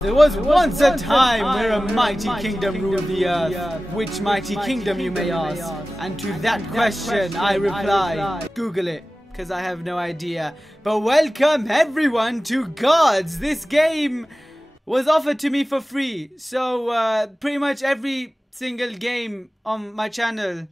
There was once a time where a mighty kingdom ruled the earth. Which mighty kingdom, you may ask? And to that question, I reply, Google it, because I have no idea. But welcome everyone to Guards. This game was offered to me for free. So, uh, pretty much every single game on my channel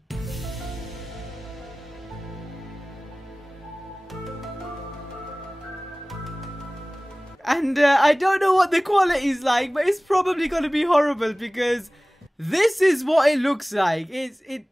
And uh, I don't know what the quality is like, but it's probably going to be horrible because this is what it looks like. It's, it,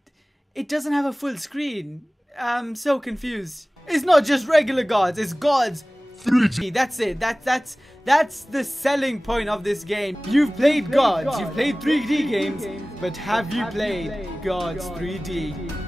it doesn't have a full screen. I'm so confused. It's not just regular Guards, it's Guards 3D. That's it. That, that's, that's the selling point of this game. You've played Guards, you've played 3D games, but have you played Guards 3D?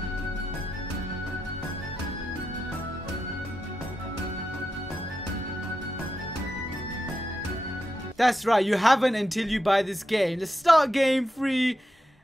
That's right, you haven't until you buy this game. Let's start game free.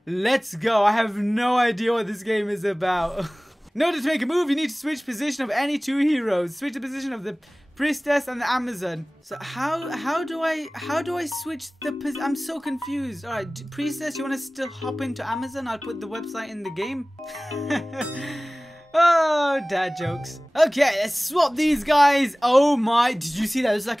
Let's go. I have no idea what this game is about. In order to make a move, you need to switch position of any two heroes. Switch the position of the priestess and the Amazon. So how how do I how do I switch the I'm so confused. All right, priestess, you want to still hop into Amazon? I'll put the website in the game. Oh, dad jokes. Okay, let's swap these guys. Oh my, did you see that? It was like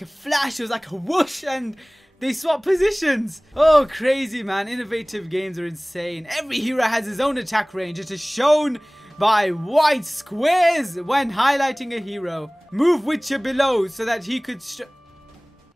a flash, it was like a whoosh, and they swap positions. Oh, crazy, man. Innovative games are insane. Every hero has his own attack range. It is shown by white squares when highlighting a hero. Move Witcher below so that he could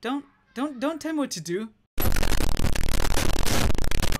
Don't, don't, don't tell me what to do.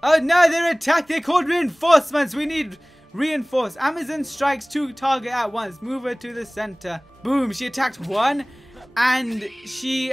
Oh no, they're attacked. They're called reinforcements. We need Reinforce. Amazon strikes two target at once. Move her to the center. Boom. She attacked one. And she...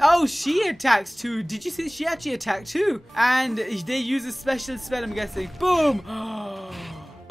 oh, she attacks two. Did you see? She actually attacked two. And they use a special spell, I'm guessing. Boom.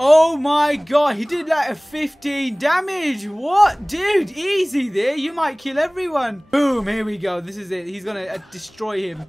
Oh my god, he did like a 15 damage. What? Dude, easy there. You might kill everyone. Boom, here we go. This is it. He's going to uh, destroy him.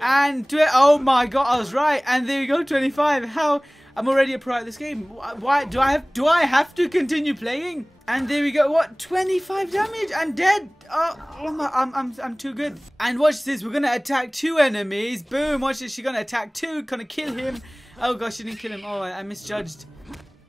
And, oh my god, I was right. And there we go, 25. How... I'm already a pro at this game. Why do I have do I have to continue playing? And there we go. What? 25 damage and dead. Oh, oh my, I'm, I'm, I'm too good. And watch this. We're going to attack two enemies. Boom. Watch this. She's going to attack two. Gonna kill him. Oh, gosh. She didn't kill him. Oh, I, I misjudged.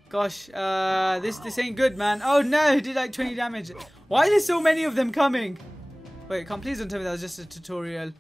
Gosh. Uh, this, this ain't good, man. Oh, no. He did like 20 damage. Why are there so many of them coming? Wait, come please don't tell me that was just a tutorial.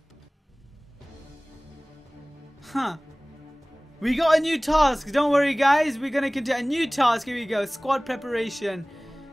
Huh. We got a new task. Don't worry, guys. We're going to continue. A new task. Here we go. Squad preparation.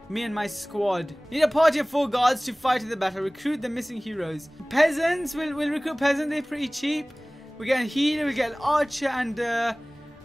Me and my squad. Need a party of four guards to fight in the battle. Recruit the missing heroes. Peasants. We'll, we'll recruit peasants. They're pretty cheap. We get a healer. We get an archer and uh,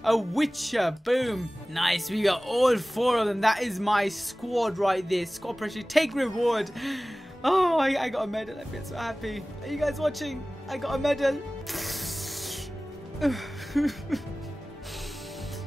a witcher. Boom. Nice. We got all four of them. That is my squad right there. Squad pressure. Take reward. Oh, I, I got a medal. I feel so happy. Are you guys watching? I got a medal.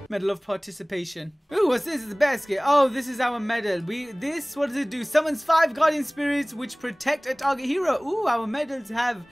Medal of participation. Ooh, what's this? It's a basket. Oh, this is our medal. We this what does it do? Summons five guardian spirits which protect a target hero. Ooh, our medals have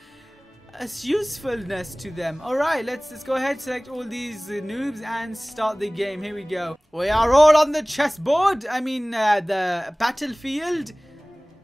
a usefulness to them. Alright, let's let's go ahead, select all these uh, noobs and start the game. Here we go. We are all on the chessboard. I mean uh, the battlefield.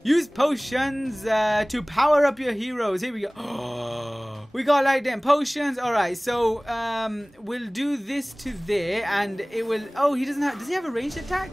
Use potions uh, to power up your heroes. Here we go. we got like them potions. All right, so um, we'll do this to there, and it will. Oh, he doesn't have. Does he have a ranged attack?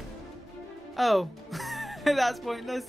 Oh, that's pointless.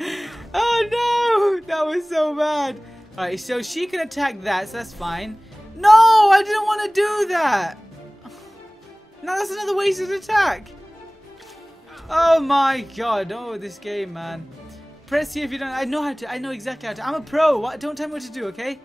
oh no, that was so bad. All right, so she can attack that, so that's fine. No, I didn't want to do that. No, that's another wasted attack. Oh my god. Oh, this game, man. Press here if you don't. I know how to. I know exactly how to. I'm a pro. What? Don't tell me what to do, okay?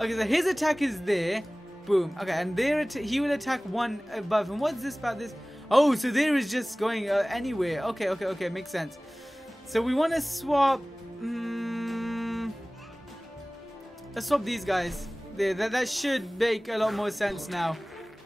Okay, so his attack is there. Boom. Okay, and there he will attack one above him. What's this about this? Oh, so there is just going uh, anywhere. Okay, okay, okay. Makes sense. So we want to swap. Um, let's swap these guys. There, that, that should make a lot more sense now.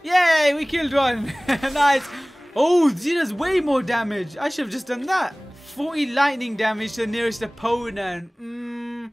Yay, we killed one. nice. Oh, he does way more damage. I should have just done that. 40 lightning damage to the nearest opponent. Mm,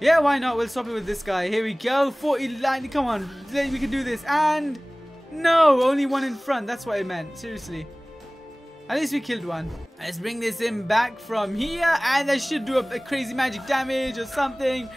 yeah, why not? We'll swap it with this guy. Here we go. 40 lightning. Come on. We can do this. And no, only one in front. That's what I meant. Seriously. At least we killed one. Let's bring this in back from here. And that should do a, a crazy magic damage or something.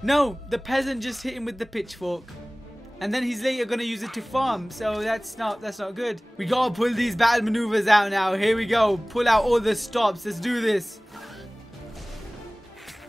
No, the peasant just hit him with the pitchfork. And then he's later gonna use it to farm, so that's not that's not good. We gotta pull these battle maneuvers out now. Here we go. Pull out all the stops. Let's do this.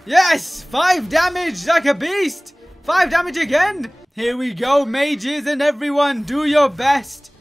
Yes! Five damage like a beast! Five damage again! Here we go, mages and everyone, do your best.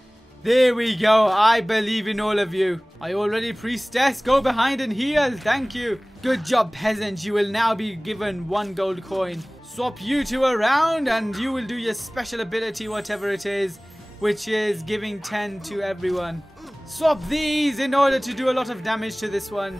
There we go. I believe in all of you. I already priestess. Go behind and heal. Thank you. Good job, peasant. You will now be given one gold coin. Swap you two around and you will do your special ability, whatever it is, which is giving 10 to everyone. Swap these in order to do a lot of damage to this one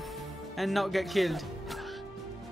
and not get killed.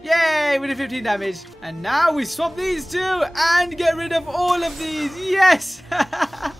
Yay, we did 15 damage. And now we swap these two and get rid of all of these. Yes! oh,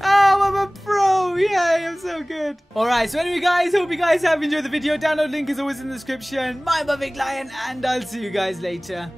I'm a pro. Yay, I'm so good. Alright, so anyway, guys, hope you guys have enjoyed the video. Download link is always in the description. My Big Lion, and I'll see you guys later.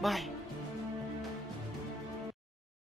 Bye.